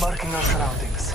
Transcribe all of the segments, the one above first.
Marking our surroundings.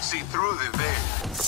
See through the veil.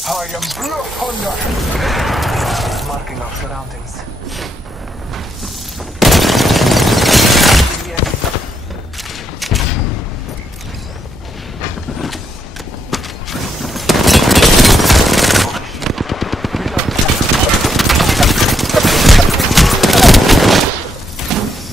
I am Blue Thunder! Marking our surroundings. The enemy.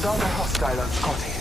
Down a hostile on Scotty.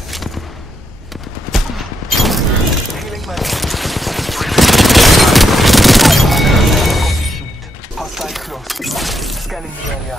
Healing my Hostile close. Scanning the area.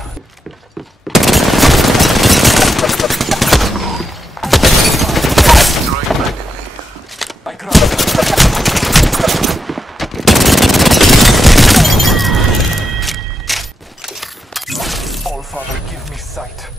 Allfather, give me sight.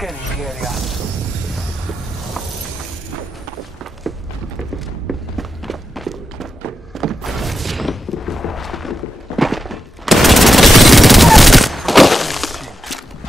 Scanning the area.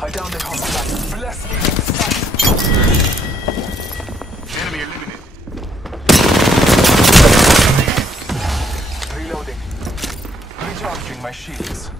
I downed a hostile. Bless me with sight. Enemy eliminated. Reloading. Recharging my shields.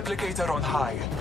Replicator on high.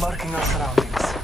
Marking our surroundings.